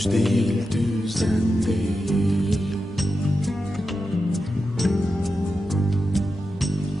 Düz değil düzen değil.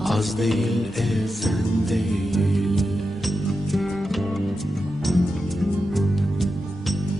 Az değil ezen değil.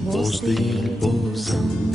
Boz değil bozan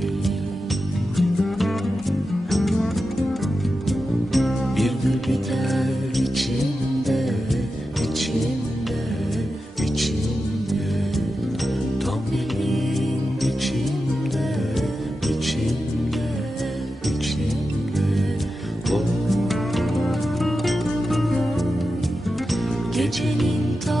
Gecenin tam üçünde,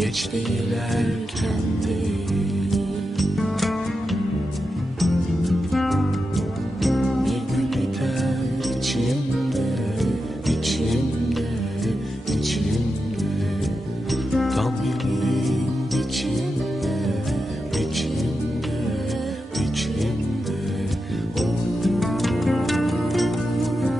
Geç değil erken değil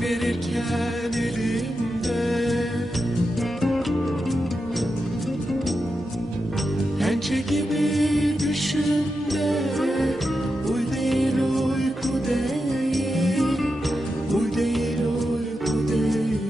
verirken elimde. Pençe gibi düşünde Uy değil uyku değil Uy değil uyku değil.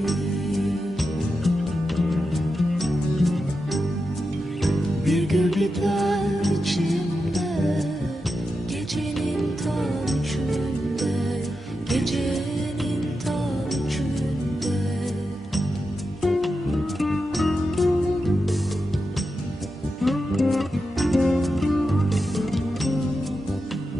Bir gül biter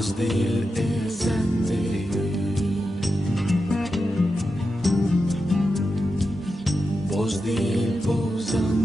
Az değil ezen değil Boz değil bozan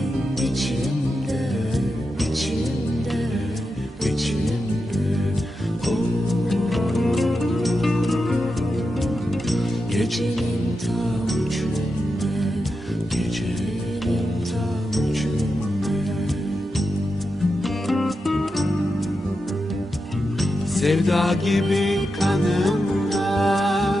Sevda gibi kanımda.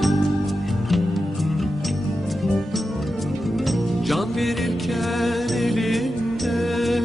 Can verirken elimde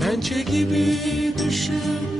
Pençe gibi düşünde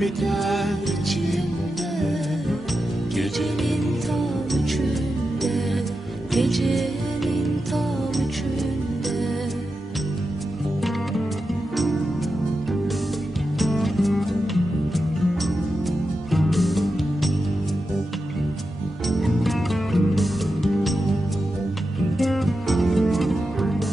biter içimde Gecenin tam üçünde Gecenin